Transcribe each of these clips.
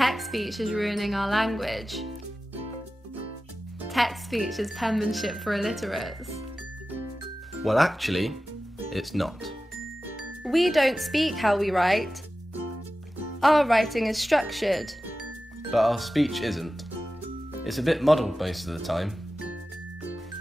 Text speech is ruining our language. Text speech is penmanship for illiterates. Well, actually, it's not. We don't speak how we write. Our writing is structured. But our speech isn't. It's a bit muddled most of the time.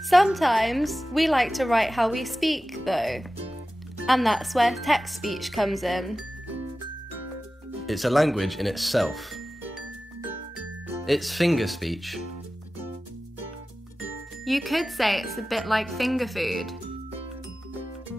Sometimes we like to write how we speak, though. And that's where text speech comes in. It's a language in itself. It's finger speech. You could say it's a bit like finger food.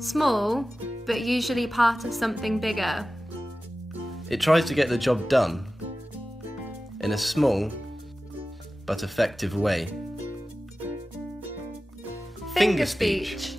Small, but usually part of something bigger. It tries to get the job done in a small but effective way. Finger speech.